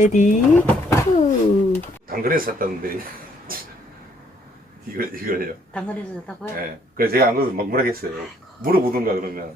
레디 후 당근에서 샀다는데 이거 이거예요. 당근에서 샀다고요? 예. 그래서 제가 안 그래도 막 물어겠어요. 물어보든가 그러면.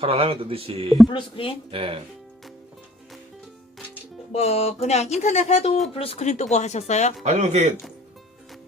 파란 화면 뜨듯이 블루스크린? 예. 뭐 그냥 인터넷 해도 블루스크린 뜨고 하셨어요? 아니면 그게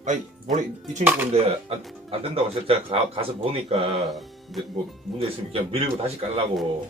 아니 원래 이 친구 건데 안, 안 된다고 해서 제가 가, 가서 보니까 이제 뭐 문제 있으면 그냥 밀고 다시 깔라고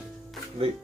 근데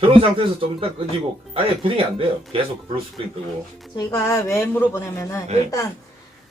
그런 상태에서 좀 이따 끄지고 아예 부딩이 안 돼요 계속 블루 스크린 뜨고 저희가 왜 물어보냐면은 네. 일단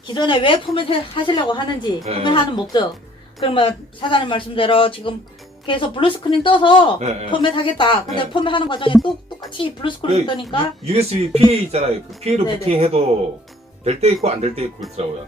기존에 왜 포맷 해- 하시려고 하는지 네. 포맷하는 목적 그러면 사장님 말씀대로 지금 계속 블루스크린 떠서 네, 네. 포맷 하겠다 근데 네. 포맷 하는 과정에 또 똑같이 블루스크린 뜨니까 USB PA 있잖아요 그 PA로 네네. 부팅해도 될 때 있고 안 될 때 있고 있더라고요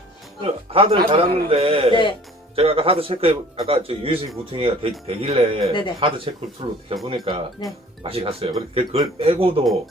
하드를 달았는데 네 제가 아까 하드 체크해 아까 저 USB 부팅이 되, 되길래 네네. 하드 체크 툴로 해보니까 네. 맛이 갔어요 그- 그걸 빼고도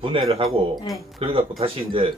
분해를 하고 네. 그래갖고 다시 이제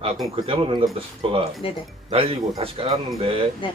아 그럼 그 때문에 그런가 보다 싶어가 네네 날리고 다시 깔았는데 네.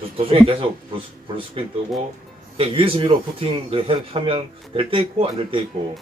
도, 도중에 계속 블루스, 블루스크린 뜨고 그 USB로 부팅 그 해- 하면 될 때 있고 안 될 때 있고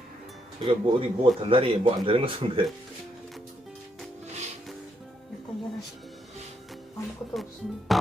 그러니까 뭐 어디 뭐가 단단히 뭐 안 되는 것인데 아무것도 없습니다.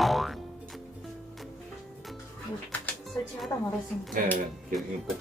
뭐 설치하다 말았으니까 예, 예, 이거 보고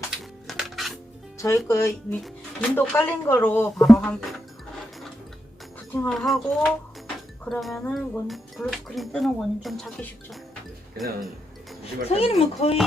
저희 거 위- 윈도우 깔린 거로 바로 한 부팅을 하고 그러면은 원 블루스크린 뜨는 원인 좀 찾기 쉽죠. 그냥 조심할 성인은 뭐 거의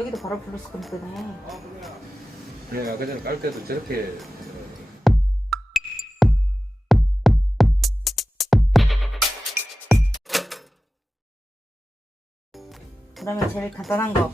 여기도 바로 블루스크린 뜨네. 그냥 아까 전에 깔 때도 저렇게 그 다음에 제일 간단한 거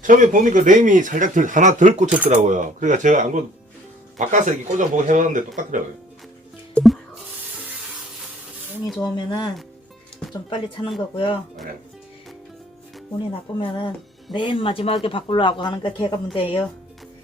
처음에 보니까 램이 살짝 덜, 하나 덜 꽂혔더라고요 그러니까 제가 안 그래도 바깥에 이렇게 꽂아보고 해봤는데 똑같더라고요 운이 좋으면은 좀 빨리 차는 거고요. 예. 운이 나쁘면은 맨 마지막에 바꾸려고 하는 게 걔가 문제예요.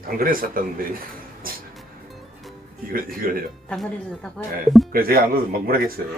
당근에서 샀다는데 이거 이거예요 당근에서 샀다고요? 예. 그래서 제가 안 그래도 막 물어겠어요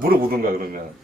물어보든가 그러면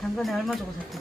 당근에 얼마 주고 샀대?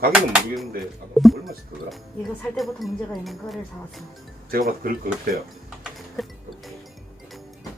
가격은 모르겠는데 아까 얼마 였더라 이거 살 때부터 문제가 있는 거를 사왔어. 제가 봐도 그럴 것 같아요.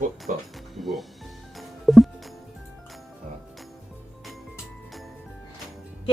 어, 나 이거.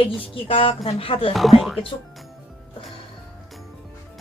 120기가 그다음에 하드 하나 이렇게 축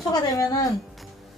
초과되면은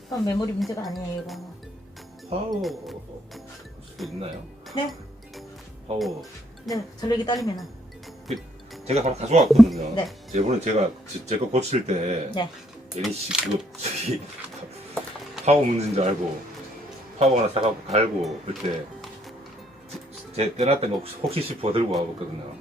그럼 메모리 문제가 아니에요 이거. 파워 수도 있나요? 네, 파워. 네 전력이 딸리면은 제가 바로 가져왔거든요. 네. 저번에 제가 제 거 고칠 때 네. NEC 그거 저기 파워 문제인 줄 알고 파워 하나 사갖고 갈고 그때 제- 제 떼놨던 거 혹시, 혹시 싶어 들고 와봤거든요.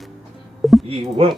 이게 워낙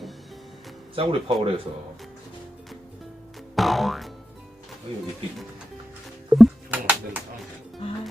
싸구려 파워라서. 아유 이렇게 아,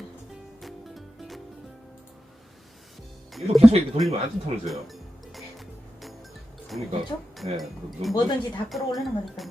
이거 계속 이렇게 돌리면 안 튼다면서요. 그러니까. 그렇죠? 예, 너- 너- 뭐든지 다 끌어올리는 거니까요.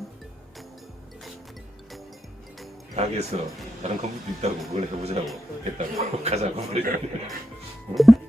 가게에서 다른 컴퓨터 있다고 그걸 해보자고 했다고. 가자고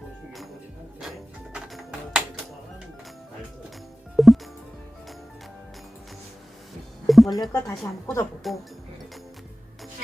원래 거 다시 한번 꽂아보고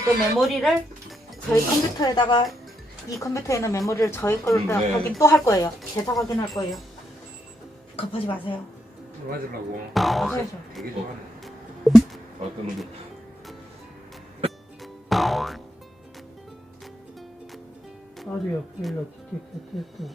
이거 메모리를 저희 컴퓨터에다가 이 컴퓨터에 있는 메모리를 저희 걸로 음, 네. 확인 또 할 거예요. 계속 확인할 거예요. 급하지 마세요. 맞으려고 맞아야죠. 되게 좋아하네 분 하드웨어 파일럿 디텍터 테스트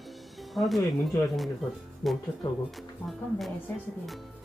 하드웨어에 문제가 생겨서 멈췄다고 아 그럼 내 SSD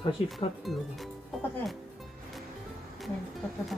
다시 스타트 누르고 똑같아. 네.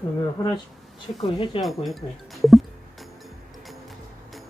그러면 하나씩 체크 해제하고 해봐요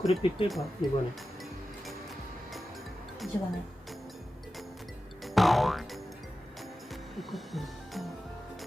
그래픽 빼봐 이번에 이 시간에.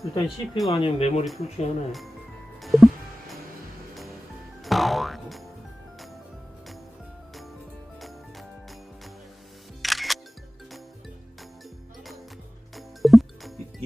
일단 CPU 아니면 메모리 둘 중에 하나야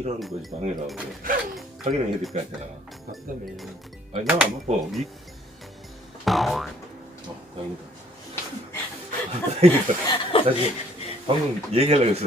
이런 거지 방해라고. 확인을 해야 될 거 아니야 그다음에 아니 난 안 바빠. 위... 어 다행이다. 다행이다. 사실 방금 얘기하려고 했어.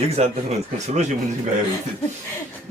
여기서 안 뜨면 슬롯이 문제인가요?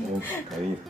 어 다행이다.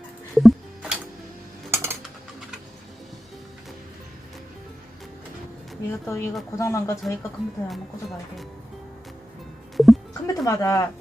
이것도 이거 고장난 거 저희가 컴퓨터에 한번 꽂아봐야 돼요. 컴퓨터마다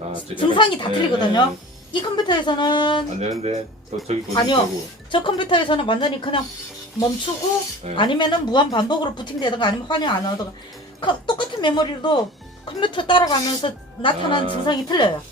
아, 저- 증상이 다 예, 틀리거든요. 예, 이 예. 컴퓨터에서는 안 되는데 또 저기 아니요. 저 컴퓨터에서는 완전히 그냥 멈추고 예. 아니면은 무한 반복으로 부팅되든가 아니면 환영 안 하든가 그 똑같은 메모리도 컴퓨터 따라가면서 나타나는 아. 증상이 틀려요.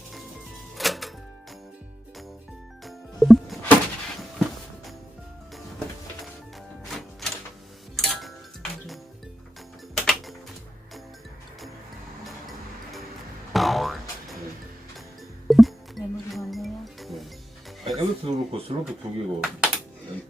이것도 그렇고 슬롯도 두 개고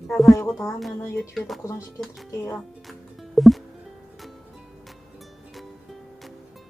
제가 이거 다 하면은 이 뒤에다 고정시켜 드릴게요.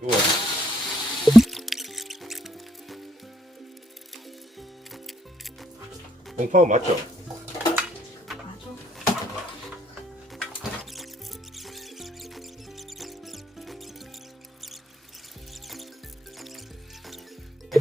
이거 공파가 맞죠? 아주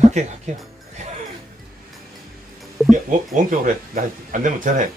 할게 할게 야 원, 원격으로 해난 안 되면 전화해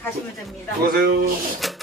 하시면 됩니다. 수고하세요